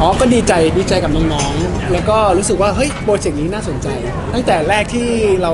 อ๋อก็ดีใจดีใจกับน้องๆ แล้วก็รู้สึกว่าเฮ้ยโปรเจกต์นี้น่าสนใจ ตั้งแต่แรกที่เรา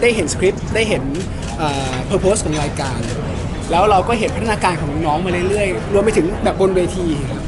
ได้เห็นสคริปต์ได้เห็นเอ่อ purpose ของรายการ แล้วเราก็เห็นพัฒนาการของน้องๆมาเรื่อยๆ รวมไปถึงแบบบนเวทีครับ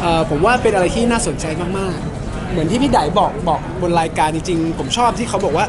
เอ่อผมว่าเป็นอะไรที่น่าสนใจมากๆ เหมือนที่พี่ไดบอกบอกบนรายการจริงๆ ผมชอบที่เขาบอกว่า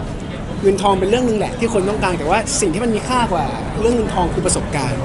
เงินทองเป็นเรื่องหนึงแหละที่คนต้องการแต่ว่าสิ่งที่มันมีค่ากว่าเรื่องเงินทองคือประสบการณ์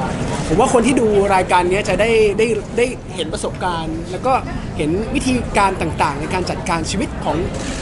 ผมว่าคนที่ดูรายการเนี้ยจะได้ได้ได้เห็นประสบการณ์ แล้วก็เห็นวิธีการต่างๆ ในการจัดการชีวิตของ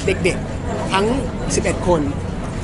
เด็กๆ ทั้ง 11 คน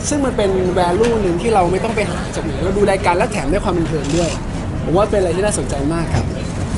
ซึ่งมันเป็น value หนึ่งที่เราไม่ต้องไปหาจากไหนเราดูรายการแล้วแถมได้ความบันเทิงด้วย ผมว่าเป็นอะไรที่น่าสนใจมากครับ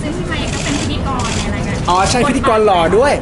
ซึ่งพี่ไมค์ก็เป็นพิธีกรในรายการอ๋อใช่พิธีกรหล่อด้วย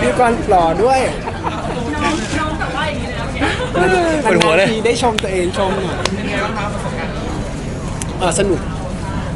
พิธีกรหล่อด้วย ปวดหัวเลยนานๆทีได้ชมตัวเองชมหน่อยเออสนุก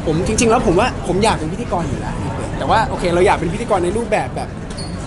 ผมจริง ๆ แล้วผมว่าผมอยากเป็นพิธีกรอยู่แล้วแต่ว่าโอเคเราอยากเป็นพิธีกรในรูปแบบแบบ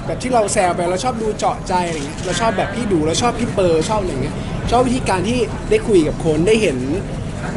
แบบที่เราแซวไปเราชอบดูเจาะใจอะไรเงี้ยเราชอบแบบพี่ดูเราชอบพี่เปอร์ชอบอะไรเงี้ยชอบวิธีการที่ได้คุยกับคนได้เห็น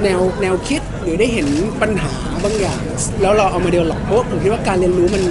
แนวแนวคิดหรือได้เห็นปัญหาบางอย่าง แล้วเราเอามาเดียวหลอกเพราะว่าผมคิดว่าการเรียนรู้มัน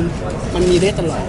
มันมีได้ตลอด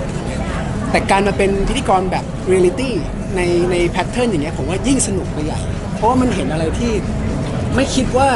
แต่การมาเป็นพิธีกรแบบเรียลิตี้ ในในแพทเทิร์นอย่างเงี้ยผมว่ายิ่งสนุกไปใหญ่ เพราะว่ามันเห็นอะไรที่ไม่คิดว่า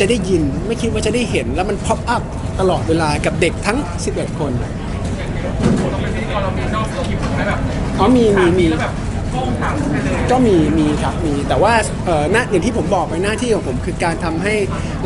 จะได้ยินไม่คิดว่าจะได้เห็นแล้วมันพ็อปอัพตลอดเวลากับเด็กทั้ง 11 คนอ๋อมีมีมีก็มีมีครับมีแต่ว่าเอ่อหน้าอย่างที่ผมบอกไปหน้าที่ของผมคือการทำให้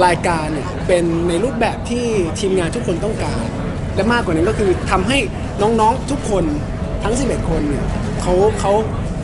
รายการเนี่ยเป็นในรูปแบบที่ทีมงานทุกคนต้องการ และมากกว่านั้นก็คือทำให้น้องๆทุกคนทั้ง 11 คนเนี่ย เขาเขา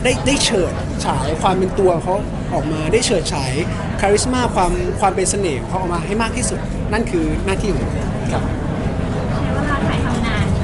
ได้ได้เฉิดฉายความเป็นตัวเขาออกมาได้เฉิดฉายคาริสมาความความเป็นเสน่ห์ของเขาออกมาให้มากที่สุด นั่นคือหน้าที่ของผมครับเวลาถ่ายทำนานใ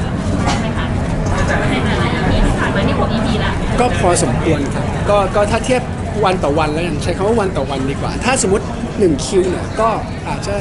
ช่ไหมคะในแต่ละ EP ที่ผ่านมานี่6 EP ละก็พอสมควรครับก็ก็ถ้าเทียบวันต่อวันแล้วกันใช้คำว่าวันต่อวันดีกว่า ถ้าสมมติ1คิวเนี่ยก็อาจจะ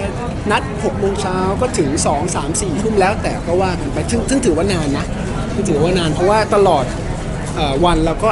นัด6โมงเช้าก็ถึง 2 3 4ทุ่มแล้วแต่ก็ว่ากันไปซึ่งซึ่งถือว่านานนะซึ่งถือว่านานเพราะว่าตลอดเอ่อ วันเราก็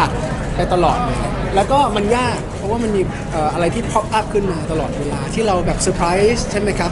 อัดไปตลอดเลยแล้วก็มันยากเพราะว่ามันมีเอ่ออะไรที่ pop up ขึ้นมาตลอดเวลาที่เราแบบเซอร์ไพรส์ใช่ไหมครับ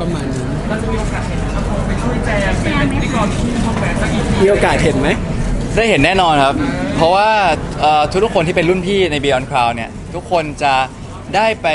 ประมาณนี้แจมไหมคะมีโอกาสเห็นไหมได้เห็นแน่นอนครับ เพราะว่าเอ่อทุกๆคนที่เป็นรุ่นพี่ใน Beyond Cloud เนี่ย ทุกคนจะได้ไป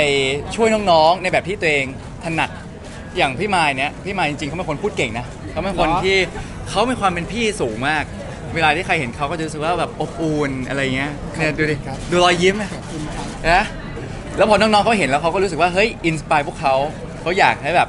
ช่วยน้องๆ ในแบบที่ตัวเองถนัดอย่างพี่มายเนี่ยพี่มายจริงๆเขาเป็นคนพูดเก่งนะเขาเป็นคนเหรอที่เขามีความเป็นพี่สูงมาก เวลาที่ใครเห็นเขาก็จะรู้สึกว่าแบบอบอุ่นอะไรเงี้ยเนี่ยดูดิดูรอยยิ้มอะขอบคุณครับนะแล้วพอน้องๆเขาเห็นแล้วเขาก็รู้สึกว่าเฮ้ยอินสปายพวกเขาเขาอยากให้แบบ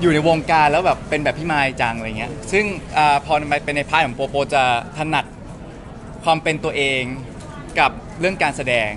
อยู่ในวงการแล้วแบบเป็นแบบพี่มายจังอะไรเงี้ย ซึ่งอาพอไปเป็นในพาร์ทของโปโปจะถนัดความเป็นตัวเองกับเรื่องการแสดง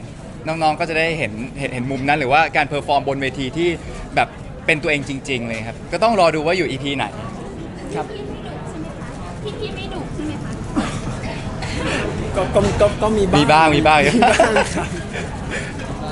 น้องๆก็จะได้เห็นเห็นเห็นมุมนั้น หรือว่าการเพอร์ฟอร์มบนเวทีที่แบบเป็นตัวเองจริง ๆ เลยครับ ก็ต้องรอดูว่าอยู่ EP ไหนครับพี่พี่ไม่ดุใช่ไหมคะ ก็ก็ก็ก็มีบ้างมีบ้างมีบ้าง มีบ้างครับ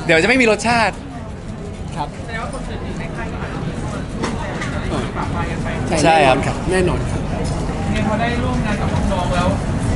เดี๋ยวจะไม่มีรสชาติ ครับแสดงว่าคนอื่นในค่ายก็อาจจะมีใช่ครับแน่นอนครับ แน่นอนครับ เนี่ยพอได้ร่วมงานกับน้องๆแล้ว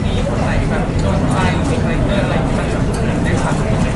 มีคนไหนแบบโดนใจหรือมีคาแรคเตอร์อะไรที่มันแบบได้ชัดขึ้นไหม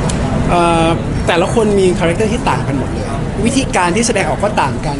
เอ่อแต่ละคนมีคาแรคเตอร์ที่ต่างกันหมดเลย วิธีการที่แสดงออกก็ต่างกัน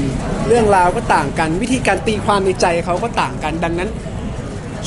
เรื่องราวก็ต่างกัน วิธีการตีความในใจเขาก็ต่างกัน ดังนั้น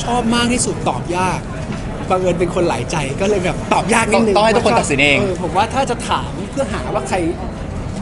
ชอบมากที่สุดตอบยาก บังเอิญเป็นคนหลายใจก็เลยแบบตอบยากนิดนึงต้องให้ทุกคนตัดสินเอง ผมว่าถ้าจะถามเพื่อหาว่าใคร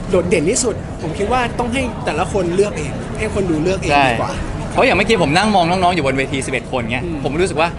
โดดเด่นที่สุด ผมคิดว่าต้องให้แต่ละคนเลือกเอง ให้คนดูเลือกเองใช่ดีกว่า เพราะอย่างเมื่อกี้ผมนั่งมองน้องๆอยู่บนเวที 11 คนเงี้ยอืมผมรู้สึกว่า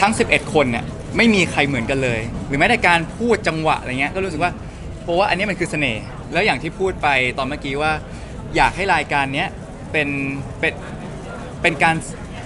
ทั้ง 11 คนเนี่ยไม่มีใครเหมือนกันเลย หรือแม้แต่การพูดจังหวะอะไรเงี้ยก็รู้สึกว่าเพราะว่าอันนี้มันคือเสน่ห์แล้วอย่างที่พูดไปตอนเมื่อกี้ว่า อยากให้รายการเนี้ยเป็นเป็นเป็นการ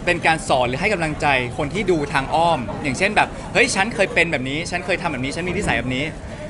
เป็นการสอนหรือให้กำลังใจคนที่ดูทางอ้อม อย่างเช่นแบบเฮ้ยฉันเคยเป็นแบบนี้ ฉันเคยทำแบบนี้ฉันมีนิสัยแบบนี้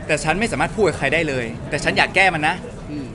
แต่ฉันไม่สามารถพูดกับใครได้เลย แต่ฉันอยากแก้มันนะ อืม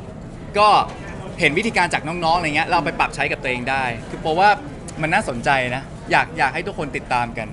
ก็เห็นวิธีการจากน้องๆ อะไรเงี้ย เราไปปรับใช้กับตัวเองได้ คือเพราะว่ามันน่าสนใจนะ อยากอยากให้ทุกคนติดตามกัน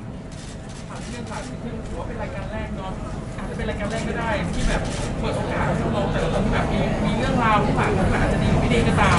เรื่องผ่านคือถือว่าเป็นรายการแรกเนาะอาจจะเป็นรายการแรกก็ได้ ที่แบบเปิดโอกาสให้น้องๆแต่ละคนที่แบบมีมีเรื่องราวที่ผ่านมาอาจจะดีหรือไม่ดีก็ตาม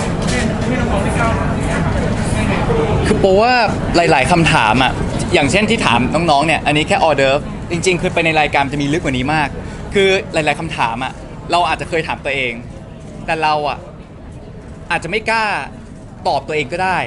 คือโปว่าหลาย ๆคำถามอะอย่างเช่นที่ถามน้องๆเนี่ยอันนี้แค่ออเดิร์ฟจริง ๆ คือไปในรายการมันจะมีลึกกว่านี้มาก คือหลาย ๆคำถามอะเราอาจจะเคยถามตัวเอง แต่เราอะอาจจะไม่กล้าตอบตัวเองก็ได้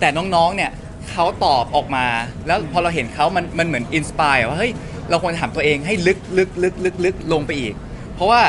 แต่น้องๆเนี่ยเขาตอบออกมา แล้วพอเราเห็นเขามันมันเหมือนอินสปายว่าเฮ้ยเราควรถามตัวเองให้ลึกลึกลึกลึกลึกลงไปอีก เพราะว่า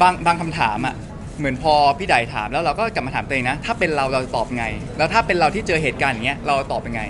บางบางคำถามอะ เหมือนพอพี่ไดถามแล้วเราก็กลับมาถามตัวเองนะ ถ้าเป็นเราเราจะตอบไง แล้วถ้าเป็นเราที่เจอเหตุการณ์อย่างเงี้ยเราตอบยังไง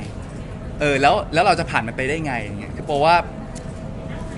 เออแล้วแล้วเราจะผ่านมันไปได้ไงอย่างเงี้ยคือเพราะว่า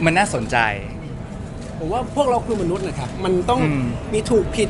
มันน่าสนใจ ผมว่าพวกเราคือมนุษย์นะครับ มันต้องอืม มีถูกผิด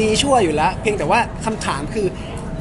ดีชั่วอยู่แล้ว เพียงแต่ว่าคำถามคือ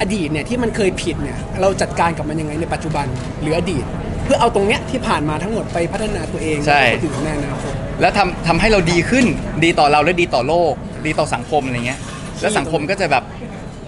อดีตเนี่ยที่มันเคยผิดเนี่ยเราจัดการกับมันยังไงในปัจจุบันหรืออดีต เพื่อเอาตรงเนี้ยที่ผ่านมาทั้งหมดไปพัฒนาตัวเองใช่ แล้วก็ไปถึงในอนาคตแล้วทำทำให้เราดีขึ้นดีต่อเราและดีต่อโลก ดีต่อสังคมอะไรเงี้ยแล้วสังคมก็จะแบบ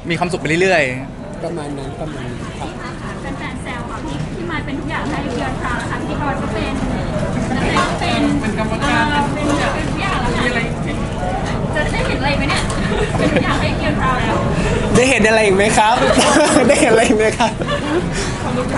มีความสุขไปเรื่อยประมาณนั้นประมาณนั้นครับเป็นแฟนแซวค่ะพี่พี่มายเป็นทุกอย่างให้เดือนคราวนะคะพี่บอลก็เป็นนักแสดงก็เป็นเป็นกรรมการเออเป็นทุกอย่างเป็นทุกอย่างแล้วมีค่ะอะไรจะได้เห็นอะไรไหมเนี่ยเป็นทุกอย่างให้เดือนคราวแล้ว ได้เห็นอะไรอีกไหมครับ ได้เห็นอะไรอีกไหมครับ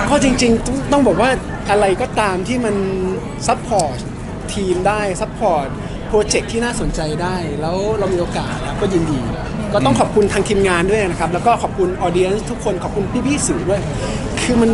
เพราะจริงๆต้องต้องบอกว่าอะไรก็ตามที่มันซัพพอร์ตทีมได้ซัพพอร์ตโป รเจกต์ที่น่าสนใจได้ แล้วเรามีโอกาสก็ยินดี ก็ต้องขอบคุณทางทีมงานด้วยนะครับ แล้วก็ขอบคุณออเดียนทุกคนขอบคุณพี่ๆสื่อด้วย คือมัน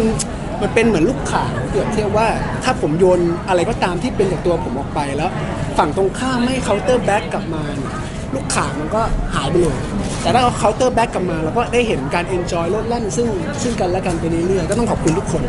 มันเป็นเหมือนลูกข่างเปรียบเทียบว่าถ้าผมโยนอะไรก็ตามที่เป็นจากตัวผมออกไปแล้ว ฝั่งตรงข้ามไม่เคาน์เตอร์แบ็กกลับมาเนี่ยลูกข่างมันก็หายไปเลย แต่ถ้าเอาเคาน์เตอร์แบ็กกลับมาเราก็ได้เห็นการเอนจอยลดแล่นซึ่งซึ่งกันและกันไปเรื่อยๆก็ต้องขอบคุณทุกคน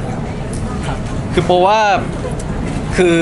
ครับ คือโปรว่า คือ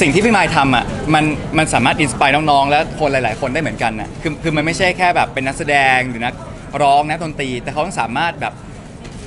สิ่งที่พี่มายทำอะมันมันสามารถอินสปายน้องๆ และคนหลาย ๆ คนได้เหมือนกันอะคือคือมันไม่ใช่แค่แบบเป็นนักแสดงหรือนักร้องนักดนตรี แต่เขาต้องสามารถแบบ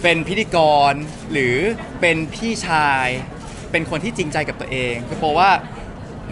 เป็นพิธีกรหรือเป็นพี่ชาย เป็นคนที่จริงใจกับตัวเองคือโปรว่า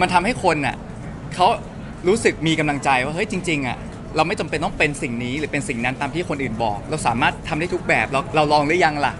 มันทำให้คนอะเขารู้สึกมีกำลังใจว่าเฮ้ยจริงๆอะเราไม่จำเป็นต้องเป็นสิ่งนี้หรือเป็นสิ่งนั้นตามที่คนอื่นบอก เราสามารถทำได้ทุกแบบเราเราลองหรือยังล่ะ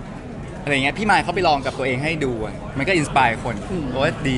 อะไรเงี้ยพี่มายเขาไปลองกับตัวเองให้ดูอะมันก็อินสปายคนอืมโอ้ยดี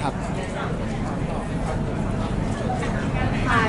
ครับ Hi.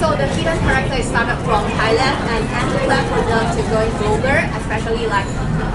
So the hidden character is started from Thailand and any plan for them to going global, especially like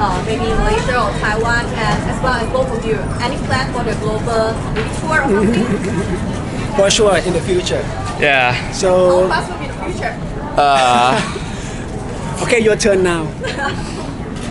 uh, maybe Malaysia or Taiwan, and as well as both of you. Any plan for the global maybe tour or something? for sure in the future yeah How so fast will be the future? uh, okay your turn now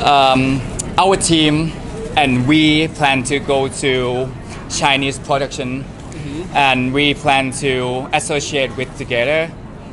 um, our team and we plan to go to Chinese production and we plan to associate with together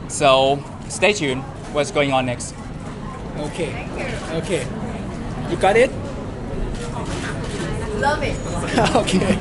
so stay tuned what's going on next okay okay you got it Love it. okay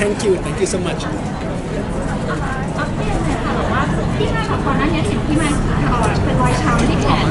thank you thank you so much อัปเดตหน่อยค่ะแบบว่าพี่มายบอกก่อนหน้านี้เห็นพี่มายเอ่อเป็นรอยช้ำที่แขน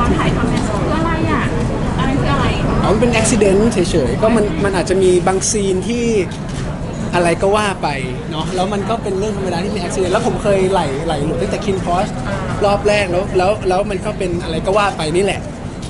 คืออะไรอ๋อมันเป็นอุบิเหตุเฉยๆก็มันมันอาจจะมีบางซีนที่อะไรก็ว่าไปเนาะแล้วมันก็เป็นเรื่องธรรมดาที่มีอุบิเหตุแล้วผมเคยไหลไหลหลุดตั้งแต่คินพอสรอบแรกแล้วแล้วแล้วมันก็เป็นอะไรก็ว่าไปนี่แหละ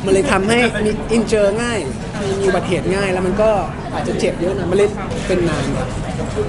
มันเลยทำให้มีอินเจอง่าย มีมีอุบัติเหตุง่าย แล้วมันก็อาจจะเจ็บเยอะหนะมันเลยเป็นนาน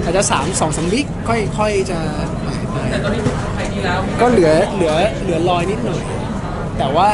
อาจจะสามสองสามวิค่อยค่อยจะหายไป แต่ตอนนี้ใครดีแล้วก็เหลือเหลือเหลือรอยนิดหน่อย แต่ว่า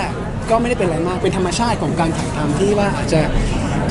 ก็ไม่ได้เป็นอะไรมาก เป็นธรรมชาติของการถ่ายทำที่ว่าอาจจะ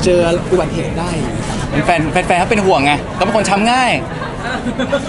เจออุบัติเหตุได้นะครับแฟนแฟนแฟนเขาเป็นห่วงไงเขาเป็นคนช้ำง่าย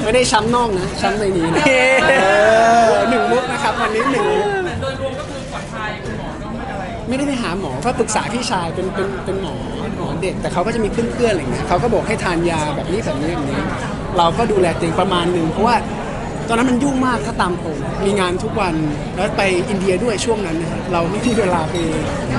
ไม่ได้ช้ำนอกนะ ช้ำในนี้นะเย้เออหนึ่งมุกนะครับวันนี้หนึ่งมุกแต่โดยรวมก็คือปลอดภัยคุณหมอก็ไม่อะไรไม่ได้ไปหาหมอก็ปรึกษาพี่ชายเป็นเป็นเป็นหมอหมอเด็ก แต่เขาก็จะมีเพื่อนๆอะไรเงี้ยเขาก็บอกให้ทานยาแบบนี้แบบนี้แบบนี้ เราก็ดูแลตัวเองประมาณหนึ่งเพราะว่า ตอนนั้นมันยุ่งมากถ้าตามผมมีงานทุกวันแล้วไปอินเดียด้วยช่วงนั้นนะฮะเราไม่มีเวลาไป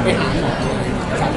ไปหาหมอครับ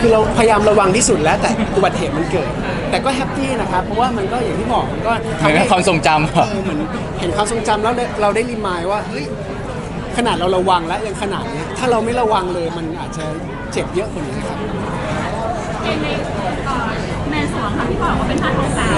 คือเราพยายามระวังที่สุดแล้วแต่อุบัติเหตุมันเกิด แต่ก็แฮปปี้นะครับ เพราะว่ามันก็อย่างที่บอกมันก็เหมือนความทรงจำเออเหมือนเห็นความทรงจำแล้วเราได้รีมายว่าเฮ้ยขนาดเราระวังแล้วยังขนาดเนี้ยถ้าเราไม่ระวังเลยมันอาจจะเจ็บเยอะกว่านี้ครับเองในเอ่อน สวงค่ะพี่บอกว่าเป็นผ้าทองสาว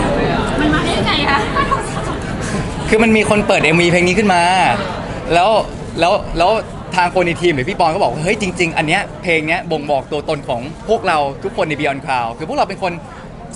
มันมาได้ยังไงคะผ้าทองสาวคือมันมีคนเปิด MV เพลงนี้ขึ้นมา แล้วแล้วแล้วทางคนในทีมหรือพี่ปอนก็บอกว่าเฮ้ยจริง ๆ อันเนี้ยเพลงเนี้ยบ่งบอกตัวตนของพวกเราทุกคนใน Beyond Cloud คือพวกเราเป็นคน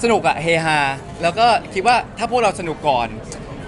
สนุกอะเฮฮาแล้วก็คิดว่าถ้าพวกเราสนุกก่อน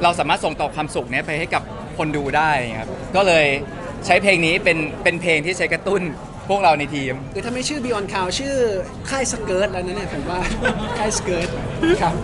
เราสามารถส่งต่อความสุขเนี้ยไปให้กับคนดูได้ครับก็เลยใช้เพลงนี้เป็นเป็นเพลงที่ใช้กระตุ้น พวกเราในทีม คือถ้าไม่ชื่อ Beyond Cloud ชื่อค่ายสเกิร์ตแล้วนะเนี่ยผมว่า ค่ายสเกิร์ตครับ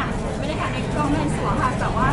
อะไม่ได้ค่ะเอ็กซ์กล้องแมนสวงค่ะแต่ว่า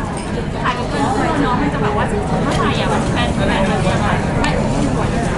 ถ่ายกับเพื่อนๆเนาะมันจะแบบว่าเท่าไหร่อะมันแฟนแฟนมันจะแบบไม่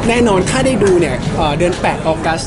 แน่นอนถ้าได้ดูเนี่ยเอ่อเดือน 8 ออกัส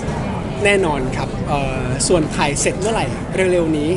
แน่นอนครับเอ่อส่วนถ่ายเสร็จเมื่อไหร่เร็วๆนี้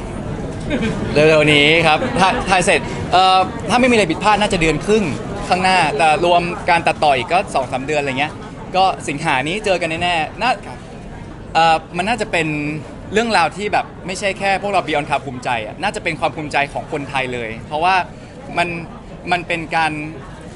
เร็วๆนี้ครับถ่ายถ่ายเสร็จเอ่อถ้าไม่มีอะไรผิดพลาดน่าจะเดือนครึ่งข้างหน้า แต่รวมการตัดต่ออีกก็2อสเดือนอะไรเงี้ย ก็สิงหานี้เจอกันแน่ๆน่าเอ่อมันน่าจะเป็นเรื่องราวที่แบบไม่ใช่แค่พวกเราบีออนคาภูมิใจอะน่าจะเป็นความภูมิใจของคนไทยเลย เพราะว่ามันมันเป็นการ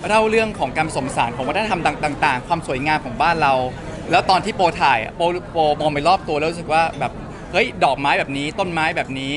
เล่าเรื่องของการผสมสารของวัฒนธรรมต่าง ๆ ความสวยงามของบ้านเรา แล้วตอนที่โปรถ่ายอะโปรโปรมองไปรอบตัวแล้วรู้สึกว่าแบบเฮ้ยดอกไม้แบบนี้ ต้นไม้แบบนี้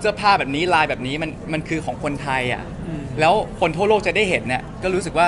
เสื้อผ้าแบบนี้ลายแบบนี้มันมันคือของคนไทยอะแล้วคนทั่วโลกจะได้เห็นเนี่ยก็รู้สึกว่า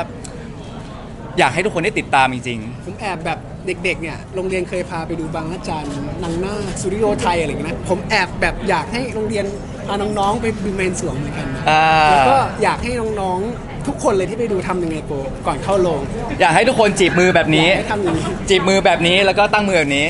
อยากให้ทุกคนได้ติดตามจริงผมแอบแบบเด็กๆ เนี่ย โรงเรียนเคยพาไปดูบางละจันนางนาคสุริโยไทยอะไรอย่างเงี้ยนะ ผมแอบแบบอยากให้โรงเรียนพาน้องๆ ไปดูเมนสวงเหมือนกันนะอ่าแล้วก็อยากให้น้องๆ ทุกคนเลยที่ไปดูทำยังไงโปรก่อนเข้าโรงๆอยากให้ทุกคนจีบมือแบบนี้ อยากให้ทำอย่างนี้ จีบมือแบบนี้แล้วก็ตั้งมือแบบนี้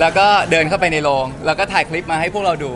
แล้วก็เดินเข้าไปในโรงแล้วก็ถ่ายคลิปมาให้พวกเราดู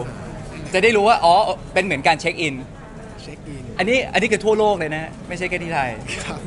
จะได้รู้ว่าอ๋อเป็นเหมือนการเช็คอิน เช็คอินอันนี้อันนี้คือทั่วโลกเลยนะ ไม่ใช่แค่ที่ไทย ครับ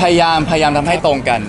พยายามพยายามทำให้ตรงกัน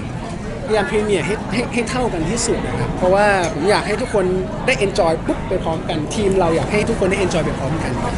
พยายามพรีเมียร์ให้ให้ให้เท่ากันที่สุดนะครับ เพราะว่าผมอยากให้ทุกคนได้เอนจอยปุ๊บไปพร้อมกัน ทีมเราอยากให้ทุกคนได้เอนจอยไปพร้อมกันครับ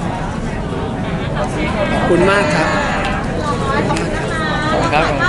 ขอบคุณมากครับครับมากกันไปแล้วเนาะไม่หนานะขอบคุณค่ะ